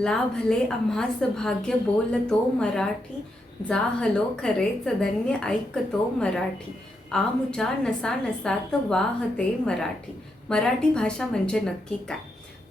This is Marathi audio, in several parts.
लाभले आम्हास भाग्य बोलतो मराठी जा हलो खरेच धन्य ऐकतो मराठी. आमुच्या नसा नसात वाहते मराठी. मराठी भाषा म्हणजे नक्की काय?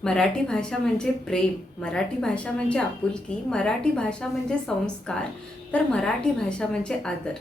मराठी भाषा म्हणजे प्रेम मराठी भाषा म्हणजे आपुलकी मराठी भाषा म्हणजे संस्कार तर मराठी भाषा म्हणजे आदर.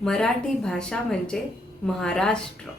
मराठी भाषा म्हणजे महाराष्ट्र.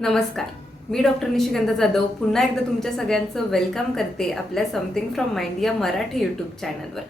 नमस्कार. मी डॉक्टर निशिकांत जाधव पुन्हा एकदा तुमच्या सगळ्यांचं वेलकम करते आपल्या समथिंग फ्रॉम माइंड या मराठी यूट्यूब चॅनलवर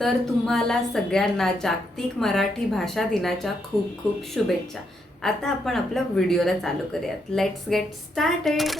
तर तुम्हाला सगळ्यांना जागतिक मराठी भाषा दिनाच्या खूप खूप शुभेच्छा. आता आपण आपल्या व्हिडिओला चालू करूयात. लेट्स गेट स्टार्टेड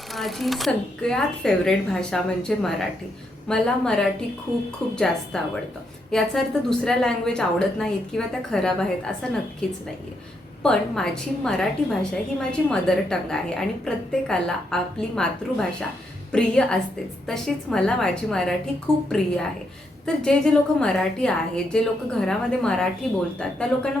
माझी सगळ्यात फेवरेट भाषा म्हणजे मराठी. मला मराठी खूप खूप जास्त आवडतं. याचा अर्थ दुसऱ्या लँग्वेज आवडत नाहीत किंवा त्या खराब आहेत असं नक्कीच नाही आहे पण माझी मराठी भाषा ही माझी मदर टंग आहे आणि प्रत्येकाला आपली मातृभाषा प्रिय असतेच. तशीच मला माझी मराठी खूप प्रिय आहे. तर जे जे लोक मराठी आहेत जे लोक घरामध्ये मराठी बोलतात त्या लोकांना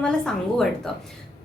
मला सांगू वाटतं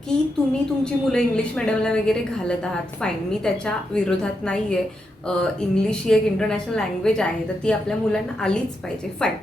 की तुम्ही तुमची मुलं इंग्लिश मिडियमला वगैरे घालत आहात फाईन मी त्याच्या विरोधात नाही आहे इंग्लिश ही एक इंटरनॅशनल लँग्वेज आहे तर ती आपल्या मुलांना आलीच पाहिजे फाईन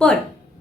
पण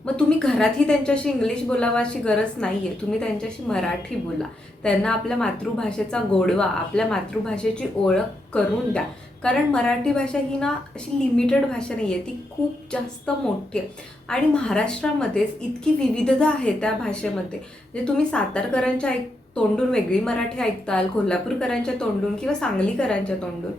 मग तुम्ही घरातही त्यांच्याशी इंग्लिश बोलावा अशी गरज नाही आहे तुम्ही त्यांच्याशी मराठी बोला. त्यांना आपल्या मातृभाषेचा गोडवा आपल्या मातृभाषेची ओळख करून द्या. कारण मराठी भाषा ही ना अशी लिमिटेड भाषा नाही आहे ती खूप जास्त मोठी आहे. आणि महाराष्ट्रामध्येच इतकी विविधता आहे त्या भाषेमध्ये. जे तुम्ही सातारकरांच्या ऐक तोंडून वेगळी मराठी ऐकताल कोल्हापूरकरांच्या तोंडून किंवा सांगलीकरांच्या तोंडून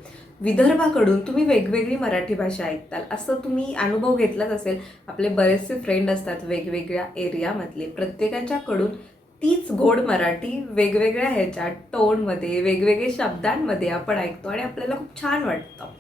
विदर्भाकडून तुम्ही वेगवेगळी मराठी भाषा ऐकताल. असं तुम्ही अनुभव घेतलाच असेल. आपले बरेचसे फ्रेंड असतात वेगवेगळ्या एरियामधले प्रत्येकाच्याकडून तीच गोड मराठी वेगवेगळ्या ह्याच्या टोनमध्ये वेगवेगळे शब्दांमध्ये आपण ऐकतो आणि आपल्याला खूप छान वाटतं.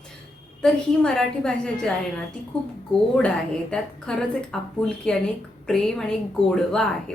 तर ही मराठी भाषा जी आहे ना ती खूप गोड आहे. त्यात खरंच एक आपुलकी आणि एक प्रेम आणि एक गोडवा आहे.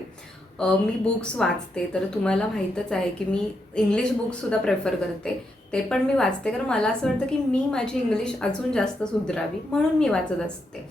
मी बुक्स वाचते तर तुम्हाला माहीतच आहे की मी इंग्लिश बुक्ससुद्धा प्रेफर करते. ते पण मी वाचते. कारण मला असं वाटतं की मी माझी इंग्लिश अजून जास्त सुधरावी म्हणून मी वाचत असते.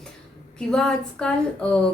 किंवा आजकाल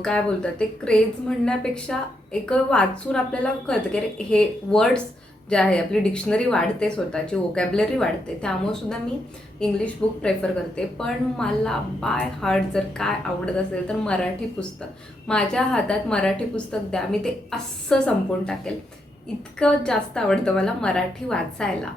काय बोलतात ते क्रेज म्हणण्यापेक्षा एक वाचून आपल्याला कळतं की अरे हे वर्ड्स जे आहे आपली डिक्शनरी वाढते स्वतःची वोकॅबलरी वाढते. त्यामुळे सुद्धा मी इंग्लिश बुक प्रेफर करते. पण मला बाय हार्ट जर काय आवडत असेल तर मराठी पुस्तक. माझ्या हातात मराठी पुस्तक द्या. मी ते असं संपवून टाकेल. इतकं जास्त आवडतं मला मराठी वाचायला.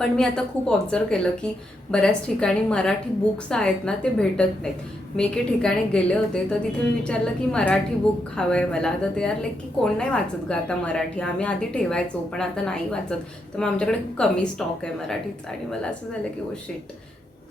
पण मी आता खूप ऑब्झर्व केलं की बऱ्याच ठिकाणी मराठी बुक्स आहेत ना ते भेटत नाहीत. मी एके ठिकाणी गेले होते तर तिथे मी विचारलं की मराठी बुक हवं आहे मला. तर ते यार की कोण नाही वाचत ग आता मराठी? आम्ही आधी ठेवायचो पण आता नाही वाचत. तर मग आमच्याकडे कमी स्टॉक आहे मराठीचा. आणि मला असं झालं की ओ शिट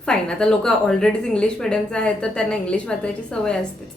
फाईन आता लोक ऑलरेडीच इंग्लिश मिडियमचं आहेत तर त्यांना इंग्लिश वाचायची सवय असतेच.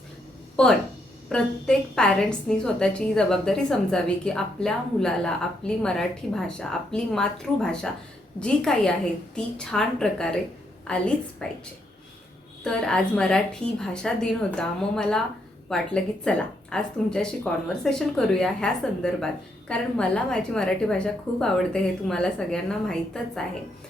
पण प्रत्येक पॅरेंट्सनी स्वतःची ही जबाबदारी समजावी की आपल्या मुलाला आपली मराठी भाषा आपली मातृभाषा जी काही आहे ती छान प्रकारे आलीच पाहिजे. तर आज मराठी भाषा दिन होता मग मला वाटलं की चला आज तुमच्याशी कॉन्व्हर्सेशन करूया ह्या संदर्भात. कारण मला माझी मराठी भाषा खूप आवडते हे तुम्हाला सगळ्यांना माहीतच आहे.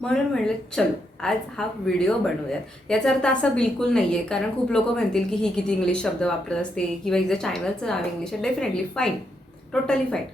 म्हणून म्हणलं चलो आज हा व्हिडिओ बनवूयात. याचा अर्थ असा बिलकुल नाही आहे कारण खूप लोक म्हणतील की ही किती इंग्लिश शब्द वापरत असते किंवा हिचं चॅनलचं नाव इंग्लिश आहे डेफिनेटली फाईन टोटली फाईन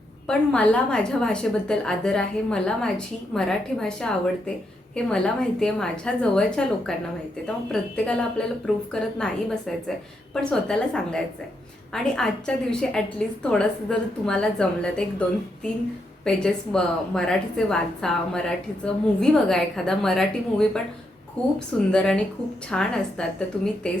पण मला माझ्या भाषेबद्दल आदर आहे मला माझी मराठी भाषा आवडते हे मला माहिती आहे माझ्या जवळच्या लोकांना माहिती आहे त्यामुळे प्रत्येकाला आपल्याला प्रूफ करत नाही बसायचं आहे पण स्वतःला सांगायचं आहे आणि आजच्या दिवशी ॲटलिस्ट थोडंसं जर तुम्हाला जमलं तर एक दोन तीन पेजेस म मराठीचे वाचा मराठीचं मूवी बघा एखादा. मराठी मूवी पण खूप सुंदर आणि खूप छान असतात. तर तुम्ही ते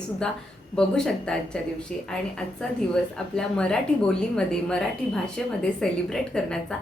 सुद्धा बघू शकता आजच्या दिवशी. आणि आजचा दिवस आपल्या मराठी बोलीमध्ये मराठी भाषेमध्ये सेलिब्रेट करण्याचा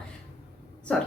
सॉरी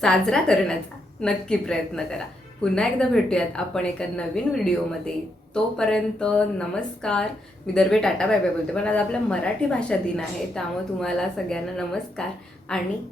साजरा करण्याचा नक्की प्रयत्न करा. पुन्हा एकदा भेटूयात आपण एका नवीन व्हिडिओमध्ये. तोपर्यंत नमस्कार. मी दरवे टाटा बाय बाय बोलते. पण आज आपला मराठी भाषा दिन आहे त्यामुळे तुम्हाला सगळ्यांना नमस्कार आणि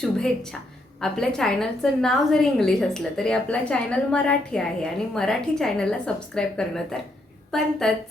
शुभेच्छा. आपल्या चॅनलचं नाव जरी इंग्लिश असलं तरी आपला चॅनल मराठी आहे. आणि मराठी चॅनलला सबस्क्राईब करणं तर बनतंच.